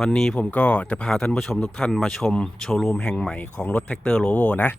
วันนี้ผมก็จะพาท่านผู้ชมทุกท่านมาชมโชว์รูมแห่งใหม่ของรถแท็กเตอร์โลโวนะ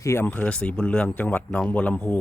ที่อำเภอศรีบุญเรืองจังหวัดหนองบัวลำพู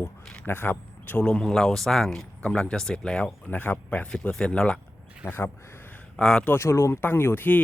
นะครับ โชว์รูมของเราสร้างกำลังจะเสร็จแล้วนะครับ 80%แล้วล่ะนะครับตัวโชว์รูมตั้งอยู่ที่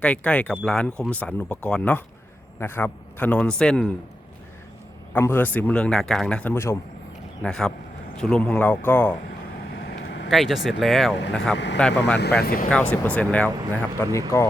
ใกล้ ๆ กับร้านคมสันอุปกรณ์เนาะนะครับถนนเส้นอำเภอศรีบุญเรืองนากลางนะท่านผู้ชมนะครับโชว์รูมของเราก็ ใกล้จะเสร็จแล้วนะครับ ได้ประมาณ 80-90%แล้วนะครับ ตอนนี้ก็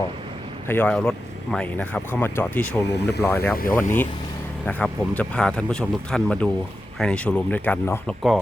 ทยอยเอารถใหม่นะครับ เข้ามาจอดที่โชว์รูมเรียบร้อยแล้ว เดี๋ยววันนี้นะครับ ผมจะพาท่านผู้ชมทุกท่านมาดูภายในโชว์รูมด้วยกันเนาะแล้วก็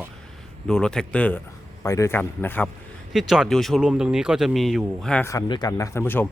ดูรถแท็กเตอร์ไปด้วยกันนะครับ ที่จอดอยู่โชว์รูมตรงนี้ก็จะมีอยู่ 5 คันด้วยกันนะท่านผู้ชม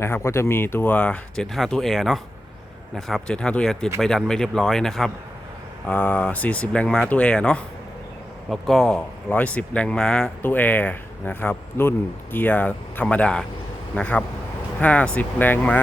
นะครับ ก็จะมีตัว 75 ตัวแอร์เนาะนะครับ75 ตัวแอร์ติดใบดันไว้เรียบร้อยนะครับอ่า40 แรงม้าตัวแอร์เนาะ แล้วก็ 110 แรงม้าตู้แอร์นะครับ รุ่นเกียร์ธรรมดานะครับ 50 แรงม้า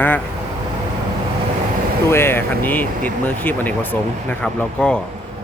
ตู้แอร์คันนี้ติดมือคีบอเนกประสงค์นะครับ แล้วก็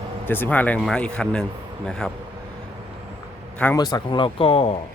75 แรงม้าอีกคันหนึ่งนะครับ ทางบริษัทของเราก็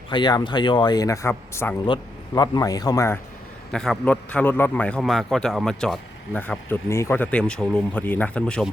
พยายามทยอยนะครับ สั่งรถล็อตใหม่เข้ามานะครับรถถ้ารถล็อตใหม่เข้ามาก็จะเอามาจอดนะครับ จุดนี้ก็จะเต็มโชว์รูมพอดีนะท่านผู้ชม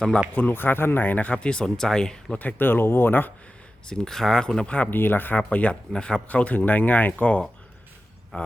สำหรับคุณลูกค้าท่านไหนนะครับที่สนใจรถแท็กเตอร์โลโวเนาะสินค้าคุณภาพดีราคาประหยัดนะครับ เข้าถึงได้ง่ายก็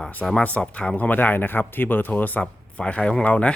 าสามารถสอบถามเข้ามาได้นะครับ ที่เบอร์โทรศัพท์ฝ่ายขายของเรานะ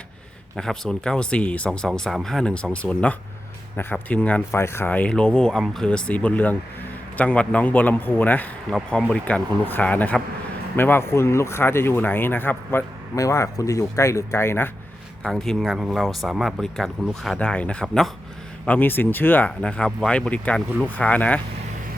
นะครับ 0942235120 เนาะนะครับทีมงานฝ่ายขายโลโวอำเภอศรีบุญเรือง จังหวัดหนองบัวลำพูนะเราพร้อมบริการคุณลูกค้านะครับ ไม่ว่าคุณลูกค้าจะอยู่ไหนนะครับว่าไม่ว่าคุณจะอยู่ใกล้หรือไกลนะ ทางทีมงานของเราสามารถบริการคุณลูกค้าได้นะครับเนาะเรามีสินเชื่อนะครับ ไว้บริการคุณลูกค้านะ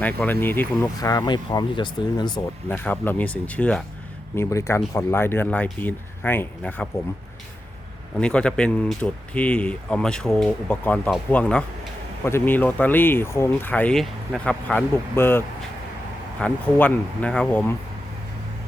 ในกรณีที่คุณลูกค้าไม่พร้อมที่จะซื้อเงินสดนะครับ เรามีสินเชื่อ มีบริการผ่อนรายเดือนรายปีให้นะครับผม อันนี้ก็จะเป็นจุดที่เอามาโชว์อุปกรณ์ต่อพ่วงเนาะก็จะมีโรตารี่โครงไถนะครับผานบุกเบิกผานพวนนะครับผม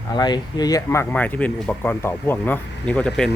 อะไรเยอะแยะมากมายที่เป็นอุปกรณ์ต่อพ่วงเนาะนี่ก็จะเป็น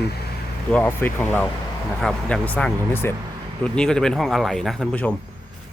ตัวออฟฟิศของเรานะครับยังสร้างยังไม่เสร็จ จุดนี้ก็จะเป็นห้องอะไหล่นะท่านผู้ชม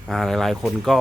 อ่าหลายๆ คนก็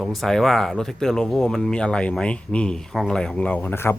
สงสัยว่ารถแท็กเตอร์โลโวมันมีอะไรไหมนี่ห้องอะไหล่ของเรานะครับ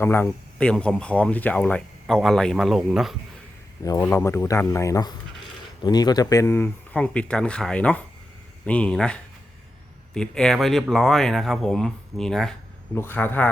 กำลังเตรียมความพร้อมที่จะเอาอะไรเอาอะไรมาลงเนาะเดี๋ยวเรามาดูด้านในเนาะตรงนี้ก็จะเป็นห้องปิดการขายเนาะนี่นะ ติดแอร์ไว้เรียบร้อยนะครับผมนี่นะลูกค้าถ้า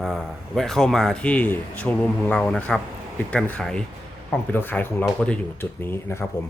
อ่าแวะเข้ามาที่โชว์รูมของเรานะครับ ปิดการขายห้องปิดการขายของเราก็จะอยู่จุดนี้นะครับผม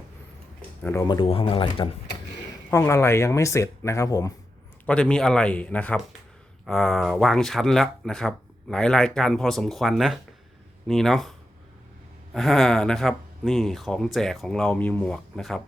เรามาดูห้องอะไรกัน ห้องอะไรยังไม่เสร็จนะครับผมก็จะมีอะไรนะครับาวางชั้นแล้วนะครับ หลายรายการพอสมควรนะ นี่เนาะานะครับ นี่ของแจกของเรามีหมวกนะครับ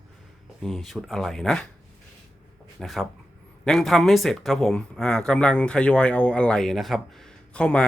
นี่ชุดอะไรนะนะครับ ยังทำไม่เสร็จครับผมอ่ากำลังทยอยเอาอะไหล่นะครับ เข้ามา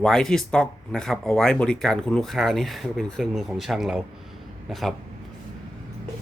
ไว้ที่สต็อกนะครับ เอาไว้บริการคุณลูกค้านี่ก็เป็นเครื่องมือของช่างเรานะครับ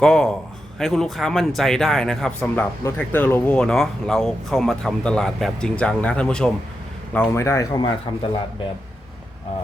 ก็ให้คุณลูกค้ามั่นใจได้นะครับสำหรับรถแท็กเตอร์โลโวเนาะเราเข้ามาทำตลาดแบบจริงจังนะท่านผู้ชม เราไม่ได้เข้ามาทำตลาดแบบ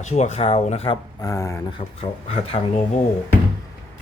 ชั่วคราวนะครับอ่านะครับเขาทางโลโว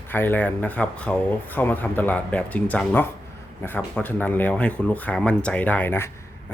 ไทยแลนด์นะครับเขาเข้ามาทำตลาดแบบจริงจังเนาะนะครับ เพราะฉะนั้นแล้วให้คุณลูกค้ามั่นใจได้นะ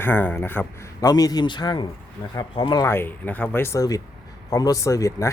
อ่านะครับ เรามีทีมช่างนะครับ พร้อมอะไหล่นะครับ ไว้เซอร์วิสพร้อมรถเซอร์วิสนะ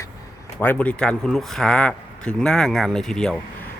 ไว้บริการคุณลูกค้าถึงหน้างานเลยทีเดียว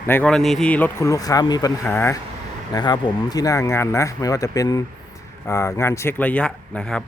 ในกรณีที่รถคุณลูกค้ามีปัญหานะครับ ผมที่หน้างานนะ ไม่ว่าจะเป็นงานเช็คระยะนะครับ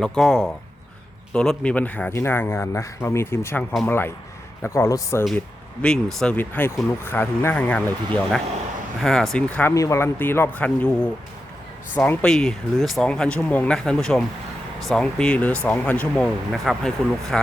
แล้วก็ตัวรถมีปัญหาที่หน้างานนะ เรามีทีมช่างพร้อมอะไหล่แล้วก็รถเซอร์วิสวิ่งเซอร์วิสให้คุณลูกค้าถึงหน้างานเลยทีเดียวนะอ่าสินค้ามีวารันตีรอบคันอยู่ 2 ปีหรือ 2,000 ชั่วโมงนะท่านผู้ชม 2 ปีหรือ 2,000 ชั่วโมงนะครับให้คุณลูกค้า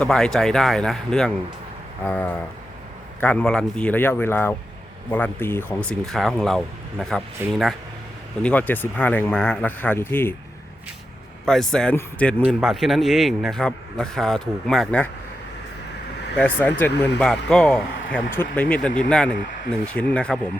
สบายใจได้นะ เรื่องอการวารันตีระยะเวลาวารันตีของสินค้าของเรานะครับอย่างนี้นะ ตัวนี้ก็ 75 แรงม้า ราคาอยู่ที่8 7 0 0 0 0บาทแค่นั้นเองนะครับ ราคาถูกมากนะ870,000บาทก็แถมชุดใบมีดดันดินหน้า1 1ชิ้นนะครับผม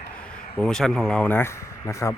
โปรโมชั่นของเรานะนะครับ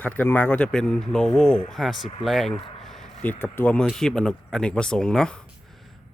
ถัดกันมาก็จะเป็นโลโว50 แรง ติดกับตัวมือคีบอเนกประสงค์เนาะ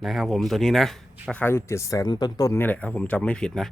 นะครับผมตัวนี้นะ ราคาอยู่7 0 0 0 0ต้นๆนี่แหละถ้าผมจำไม่ผิดนะ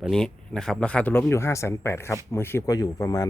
ตัวนี้นะครับราคาตัวล้มอยู่ 5 8 0 0 0ครับมือคีบก็อยู่ประมาณ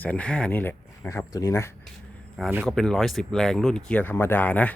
แสนห้านี่แหละนะครับ ตัวนี้นะอ่านี่ก็เป็น 110 แรงรุ่นเกียร์ธรรมดานะ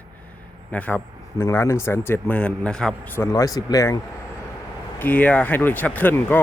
นะครับ1ล้าน1แสน7หมื่นนะครับ ส่วน 110 แรงเกียร์ไฮดรอลิกชัตเทิลก็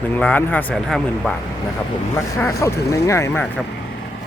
1ล้าน5แสน5หมื่นบาทนะครับผมราคาเข้าถึงได้ง่ายมากครับ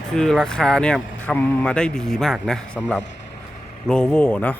คือราคาเนี่ยทำมาได้ดีมากนะสำหรับโลโวเนาะ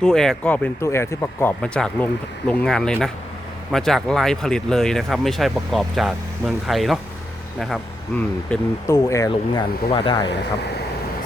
ตู้แอร์ก็เป็นตู้แอร์ที่ประกอบมาจากโรงโรงงานเลยนะ มาจากลายผลิตเลยนะครับ ไม่ใช่ประกอบจากเมืองไทยเนาะนะครับ อืม เป็นตู้แอร์โรงงานก็ว่าได้นะครับ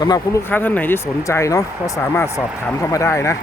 สำหรับคุณลูกค้าท่านไหนที่สนใจเนาะก็สามารถสอบถามเข้ามาได้นะ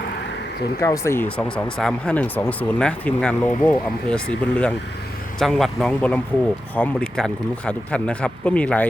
0942235120 นะ ทีมงานโลโบอำเภอศรีบุญเรือง จังหวัดน้องบัวลำพูพร้อมบริการคุณลูกค้าทุกท่านนะครับ ก็มีหลาย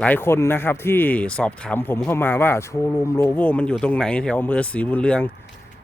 หลายคนนะครับที่สอบถามผมเข้ามาว่าโชว์รูมโลโบมันอยู่ตรงไหนแถวอำเภอศรีบุญเรือง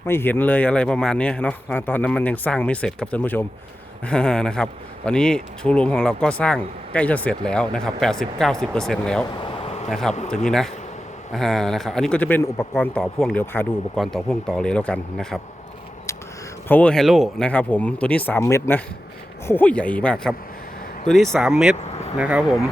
ไม่เห็นเลยอะไรประมาณนี้เนาะตอนนั้นมันยังสร้างไม่เสร็จครับท่านผู้ชมนะครับตอนนี้โชว์รูมของเราก็สร้างใกล้จะเสร็จแล้วนะครับ80-90%แล้วนะครับตรงนี้นะนะครับอันนี้ก็จะเป็นอุปกรณ์ต่อพ่วงเดี๋ยวพาดูอุปกรณ์ต่อพ่วงต่อเลยแล้วกันนะครับ power hello นะครับผมตัวนี้ 3 เม็ดนะ โอ้โหใหญ่มากครับ ตัวนี้ 3 เม็ดนะครับผม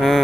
อ่อ